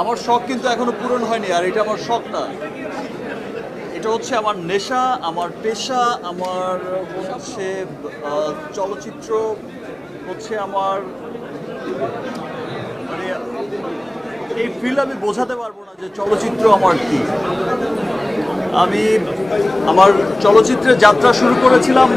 আমার শখ কিন্তু এখনও পূরণ হয়নি, আর এটা আমার শখ না এটা হচ্ছে আমার নেশা, আমার পেশা, আমার হচ্ছে চলচ্চিত্র, হচ্ছে আমার মানে এই ফিল আমি বোঝাতে পারব না যে চলচ্চিত্র আমার কি। আমি আমার চলচ্চিত্রে যাত্রা শুরু করেছিলাম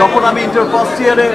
যখন আমি ইন্টার ফার্স্ট ইয়ারে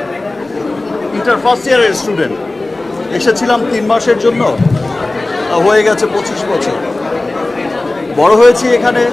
ইন্টার ফার্স্ট ইয়ারের স্টুডেন্ট এসেছিলাম তিন মাসের জন্য হয়ে গেছে পঁচিশ বছর। বড় হয়েছি এখানে,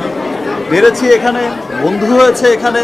বেড়েছি এখানে, বন্ধু হয়েছে এখানে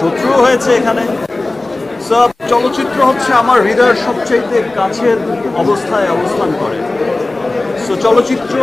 শত্রু হয়েছে এখানে। সব চলচ্চিত্র হচ্ছে আমার হৃদয়ের সবচেয়ে কাছের অবস্থায় অবস্থান করে। সো চলচ্চিত্র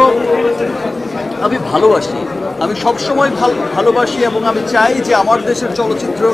আমি ভালোবাসি। আমি সবসময় ভাল- ভালোবাসি এবং আমি চাই যে আমার দেশের চলচ্চিত্র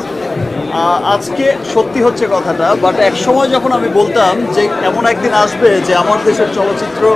আজকে সত্যি হচ্ছে কথাটা বাট এক সময় যখন আমি বলতাম যে এমন একদিন আসবে যে আমার দেশের চলচ্চিত্র,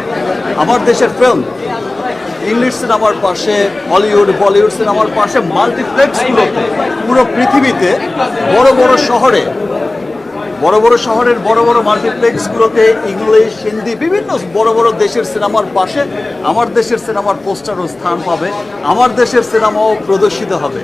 আমার দেশের ফিল্ম ইংলিশ সিনেমার পাশে হলিউড বলিউড সিনেমার পাশে মাল্টিপ্লেক্সগুলোতে পুরো পৃথিবীতে, বড় বড় শহরে বড় বড় শহরের বড় বড় মাল্টিপ্লেক্সগুলোতে ইংলিশ, হিন্দি, বিভিন্ন বড় বড় দেশের সিনেমার পাশে আমার দেশের সিনেমার পোস্টারও স্থান পাবে, আমার দেশের সিনেমাও প্রদর্শিত হবে।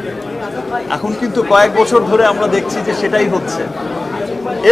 এখন কিন্তু কয়েক বছর ধরে আমরা দেখছি যে সেটাই হচ্ছে।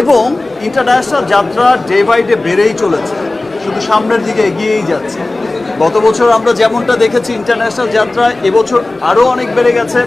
এবং ইন্টারন্যাশনাল যাত্রা ডে বাই ডে বেড়েই চলেছে, শুধু সামনের দিকে এগিয়েই যাচ্ছে। গত বছর আমরা যেমনটা দেখেছি, ইন্টারন্যাশনাল যাত্রা এবছর আরও অনেক বেড়ে গেছে।